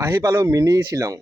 আহি পালোঁ মিনি শ্বিলং।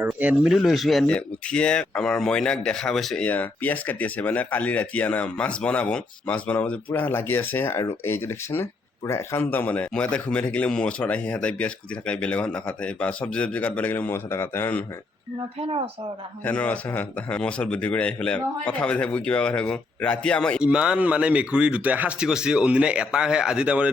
আৰু এডমিটো লৈছোঁ এডমিট উঠিয়ে আমাৰ মইনাক দেখা পাইছো এয়া পিঁয়াজ কাটি আছে মানে কালি ৰাতি আনা মাছ বনাব। মাছ বনাব যে পুৰা লাগি আছে আৰু এইটো দেখিছেনে? পুৰা একান্ত মানে। মই এটা ঘুমাই থাকিলে মোৰ ওচৰত আহি সিহঁতে পিঁয়াজ কুটি থাকে বেলেগত নাকাটে বা চব্জি চব্জি কাটিব লাগিলে মোৰ ওচৰত কাটে হয় নহয়? ফেনৰ ওচৰত মোৰ ওচৰত বুদ্ধি কৰি আহি পেলাই নহয় কথা। পাতি থাকো কিবা কথা থাকো ৰাতি আমাৰ ইমান মানে মেকুৰী দুটাই শাস্তি কৰিছে অন্দিনা এটা আহে আজি তাৰমানে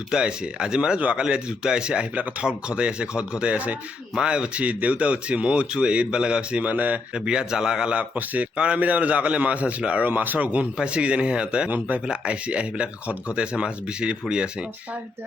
দুটা আহিছে। আজি মানে যোৱাকালি ৰাতি দুটা আহিছে আহি পেলাই ঠগ ঘটাই আছে খত ঘটাই আছে। মায়ে উঠি দেউতা উঠি মই উঠো এৰিব লগা হৈছে মানে বিৰাট জ্বালা কালা কৰিছে। কাৰণ আমি তাৰমানে যোৱাকালি মাছ আনিছিলো আৰু মাছৰ গোন্ধ পাইছে কিজানি সিহঁতে। গোন্ধ পাই পেলাই আহিছে আহি পেলাই খত ঘটাই আছে মাছ বিচাৰি ফুৰি আছে।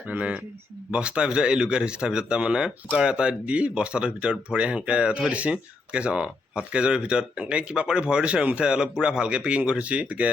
মানে। বস্তাৰ ভিতৰত এই লুকাই থৈছে তাৰ ভিতৰত তাৰমানে কুকাৰ এটা দি বস্তাটোৰ ভিতৰত ভৰি সেনেকে থৈ দিছে। কৈছে অঁ। হটকেজৰ ভিতৰত এনেকৈ কিবা কৰি ভৰাই দিছে আৰু মুঠতে অলপ পুৰা ভালকে পেকিং কৰি থৈছি গতিকে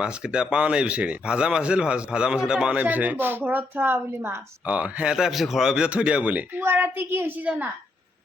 মাছকেইটা পোৱা নাই বিচাৰি। ভাজা মাছ আছিল ভাজ- মাছকেইটা পোৱা নাই বিচাৰি। আমি ঘৰত থোৱা বুলি মাছ। অঁ সিহঁতে ভাবিছে ঘৰৰ ভিতৰত থৈ দিয়া বুলি। পুৱা ৰাতি কি হৈছে জানা?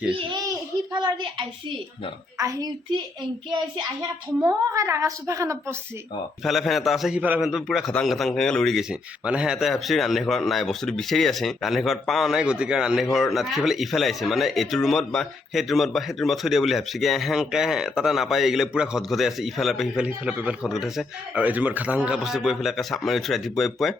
কি সি এই সিফালৰ দি আহিছি অঁ আহি উঠি এনকে আহিছে আহি ধমকা ডাঙৰ চোফাখনত পৰছি অঁ ইফালে ফেন এটা আছে সিফালে ফেনটো পুৰা খটাং খটাং খটাং লৰি গৈছে মানে সিহঁতে ভাবিছে ৰান্ধনি ঘৰত নাই বস্তুটো বিচাৰি আছে ৰান্ধনি ঘৰত পোৱা নাই গতিকে ৰান্ধনি ঘৰ নাথাকি পেলাই ইফালে আহিছে মানে এইটো ৰুমত বা সেইটো ৰুমত বা সেইটো ৰুমত থৈ দিয়া বুলি ভাবিছে কি সেনেকে তাতে নাপায় এইগিলা পুৰা ঘট ঘটাই আছে ইফালে পৰা সিফালে সিফালে পৰা ইফালে ঘট ঘটাই আছে আৰু এইটো ৰুমত খাটাংকা বস্তু পৰি পেলাই চাপ মাৰি উঠি ৰাতিপুৱাই পুৱাই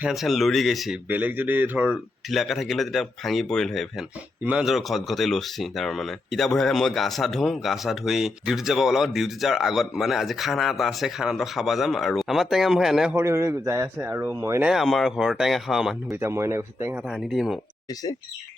ফেন চেন লৰি গৈছে বেলেগ যদি ধৰ ঢিলাকে থাকিলে তেতিয়া ভাঙি পৰিল হয় ফেন ইমান জোৰ ঘট ঘটাই লৰছি তাৰ মানে এতিয়া বঢ়িয়াকে মই গা চা ধুওঁ গা চা ধুই ডিউটিত যাব ওলাওঁ। ডিউটিত যোৱাৰ আগত মানে আজি খানা এটা আছে খানাটো খাব যাম আৰু আমাৰ টেঙা মই এনে সৰি সৰি যাই আছে আৰু মইনাই আমাৰ ঘৰৰ টেঙা খোৱা মানুহ। এতিয়া মইনাই কৈছে টেঙা এটা আনি দিম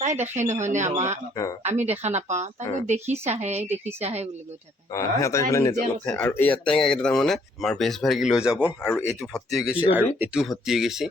তাই দেখে নহয় নে আমাক অঁ আমি দেখা নাপাওঁ। তাই কয়, দেখিছাহে দেখিছাহে বুলি কৈ থাকে। আৰু এই টেঙা কেইটা তাৰমানে আমাৰ বেজ ভাইকি লৈ যাব আৰু এইটো ভৰ্তি হৈ গৈছে আৰু এইটো ভৰ্তি হৈ গৈছে।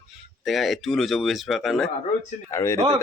টেঙা এইটোও লৈ যাব বেচিবৰ কাৰণে। আৰু এই দুটা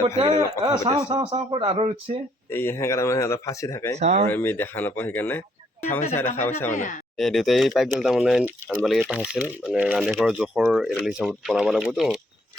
মানে সিহঁতৰ ফাঁচি থাকে আৰু আমি দেখা নাপাওঁ সেইকাৰণে। দেখা পাইছা দেখা পাইছা মানে। এই দেউতাই এই পাইপডাল তাৰমানে আনিব লাগে পাইছিল মানে ৰান্ধি ঘৰৰ জোখৰ এডাল হিচাপত বনাব লাগিবতো।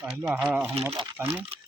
আহিলোঁ অহাৰ সময়ত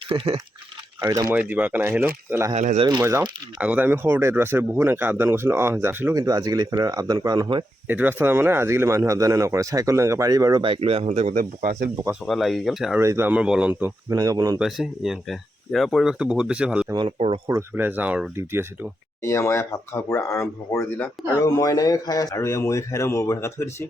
আৰু এতিয়া মই দিবৰ কাৰণে আহিলোঁ লাহে লাহে যাবি, মই যাওঁ। আগতে আমি সৰুতে এইটো ৰাস্তাৰে বহুত এনেকৈ আপডাউন কৰিছিলোঁ অঁ, যাইছিলোঁ, কিন্তু আজিকালি ইফালে আপডাউন কৰা নহয়। এইটো ৰাস্তা মানে আজিকালি মানুহে আপডাউনে নকৰে। চাইকেল এনেকৈ পাৰি বাৰু বাইক লৈ আহোঁতে গোটেই বোকা আছিল, বোকা চোকা লাগি গ'ল। আৰু এইটো আমাৰ বলনটো ইফালে বলনটো আছে এনেকৈ ইয়াৰ পৰিৱেশটো বহুত বেছি ভালো। মই অলপ ৰখো ৰখি পেলাই যাওঁ আৰু ডিউটি আছেতো এই আমাৰ ভাত খোৱা পুৰা আৰম্ভ কৰি দিলা। আৰু মই এনেকৈ খাই আছোঁ। আৰু এয়া মই খাই মোৰ বঢ়িয়াকৈ থৈ দিছোঁ।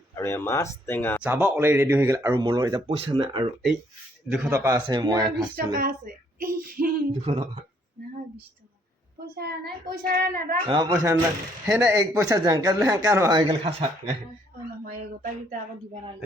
আৰু এয়া মাছ, টেঙা। যাব ওলাই ৰেডি হৈ গ'ল। আৰু মোৰ লগত এতিয়া পইচা নাই। আৰু এই দুশ টকা আছে, মই দুশ টকা বিশ খাচাক নহয়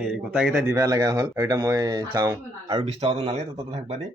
এই গোটাকেইটা দিবা লগা হ'ল আৰু এতিয়া মই যাওঁ। আৰু বিছ টকাটো নালাগে তাতে থাকবা দেই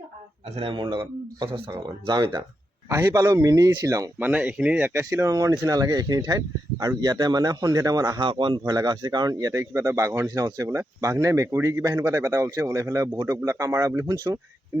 টকা আছে। আছিলে মোৰ লগত পঞ্চাছ টকামান যাওঁ এতিয়া। আহি পালোঁ মিনি শ্বিলং মানে এইখিনি একে শ্বিলঙৰ নিচিনা লাগে এইখিনি ঠাইত। আৰু ইয়াতে মানে সন্ধিয়া টাইমত অহা অকণমান ভয় লগা হৈছে কাৰণ ইয়াতে কিবা এটা বাঘৰ নিচিনা হৈছে বোলে। বাঘ নে মেকুৰী কিবা সেনেকুৱা টাইপ এটা ওলাইছে ওলাই পেলাই বহুতক বোলে কামাৰা বুলি শুনিছোঁ।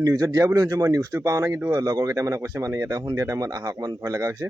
নিউজত দিয়া বুলি শুনিছোঁ মই নিউজটো পোৱা নাই কিন্তু লগৰ কেইটামানে কৈছে মানে ইয়াতে সন্ধিয়া টাইমত অহা অকণমান ভয় লগা হৈছে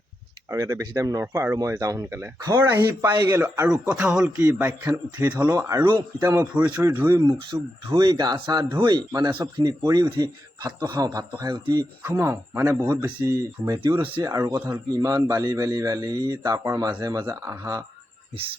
আৰু ইয়াতে বেছি টাইম নৰখোঁ আৰু মই যাওঁ সোনকালে। ঘৰ আহি পাই গ'লোঁ আৰু কথা হ'ল কি বাইকখন উঠি থলোঁ আৰু এতিয়া মই ভৰি চৰি ধুই মুখ চুখ ধুই গা চা ধুই মানে চবখিনি কৰি উঠি ভাতটো খাওঁ ভাতটো খাই উঠি সোমাওঁ মানে বহুত বেছি ঘুমেটিও ৰৈছে আৰু কথা হ'ল কি ইমান বালি বালি বালি তাকৰ মাজে মাজে আহা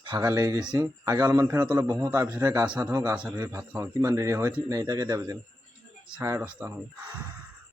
ভাগা লাগি গৈছে। আগে অলপমান ফেনৰ তলত বহোঁ তাৰপিছতহে গা চা ধুওঁ গা চা ধুই ভাত খাওঁ। কিমান দেৰি হয় ঠিক নাই এতিয়া কেইটা বাজিল? চাৰে দহটা হ'ল।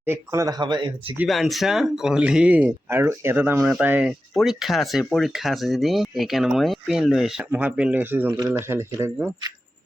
এইখনে দেখা পাই এই হচ্ছে কিবা আনছা কলি। আৰু এটা তাৰমানে তাই পৰীক্ষা আছে পৰীক্ষা আছে যদি সেইকাৰণে মই পেন লৈ আহিছোঁ মই পেন লৈ আহিছোঁ যোনটো লেখা লিখি থাকিব।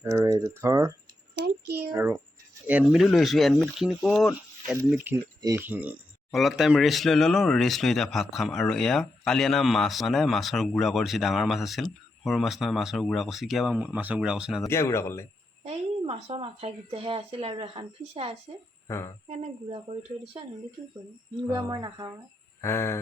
আৰু এইটো ইউ আৰু এডমিটো লৈছোঁ এডমিটখিনি ক'ত? এডমিটখিনি এইখিনি। অলপ টাইম ৰেষ্ট লৈ ল'লোঁ ৰেষ্ট লৈ এতিয়া ভাত খাম। আৰু এয়া কালি অনা মাছ মানে মাছৰ গুড়া কৰিছে ডাঙৰ মাছ আছিল। সৰু মাছ নহয় মাছৰ গুড়া কৰিছে। কিয় বা মাছৰ গুড়া কৰিছে নাজানো। কিয় গুড়া কৰিলে? এই মাথা গিটাহে আছিল আৰু এখন ফিচা আছে অঁ সেইকাৰণে গুড়া কৰি থৈ দিছোঁ নহ'লে কি কৰিম? গুড়া মই নাখাওঁ।